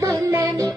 вогнем,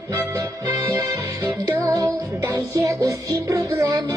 додає усім проблем.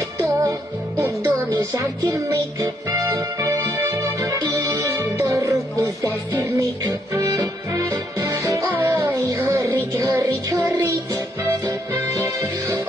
Хто у домі жартівник і до руку засірник. Ой, горить, горить, горить.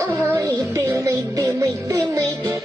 Ой, димить, димить, димить.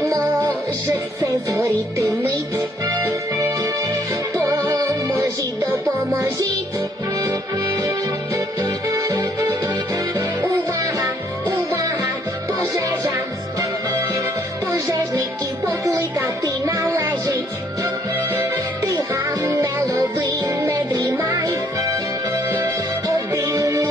Може все згоріти допоможіть. Увага,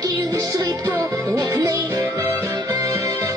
Пожежників швидко гукни.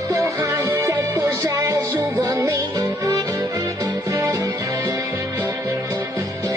Погасять пожежу вони.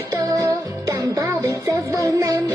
Хто там бавиться з вогнем?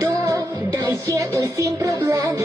Додає усім проблем.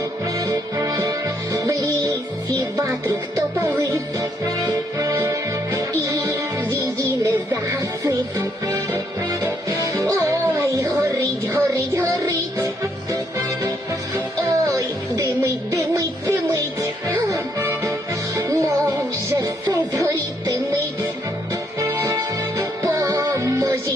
В лісі ватру хто палив і її не загасив. Ой, горить, горить, горить.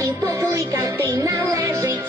Пожежників покликати належить.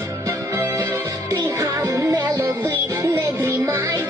Ти гам не лови, не дрімай.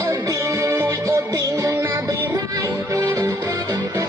Один нуль один набирай.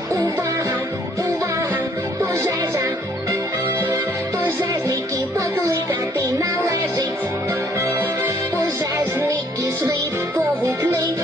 Увага, увага, пожежа. Пожежників покликати належить. Пожежники швидко гукни.